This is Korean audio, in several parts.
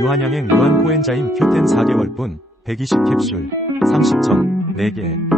유한양행 유한 코엔자임 Q10 4개월분 120캡슐 30정 4개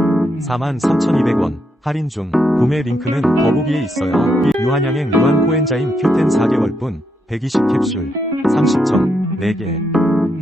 43,200원 할인 중 구매 링크는 더보기에 있어요. 유한양행 유한 코엔자임 Q10 4개월분 120캡슐 30정 4개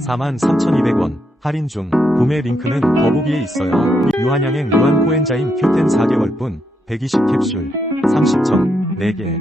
43,200원 할인 중 구매 링크는 더보기에 있어요. 유한양행 유한 코엔자임 Q10 4개월분 120캡슐 30정 4개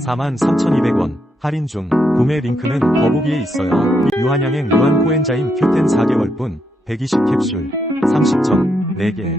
43,200원 할인 중 구매 링크는 더보기에 있어요. 유한양행 유한 코엔자임 Q10 4개월분 120캡슐 30정 4개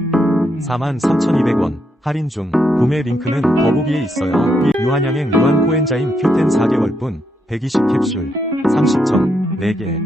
43,200원 할인 중 구매 링크는 더보기에 있어요. 유한양행 유한 코엔자임 Q10 4개월분 120캡슐 30정 4개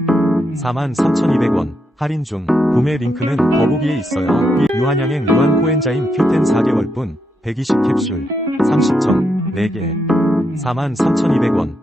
43,200원 할인 중 구매 링크는 더보기에 있어요. 유한양행 유한 코엔자임 Q10 4개월분 120캡슐 30정 4개 43,200원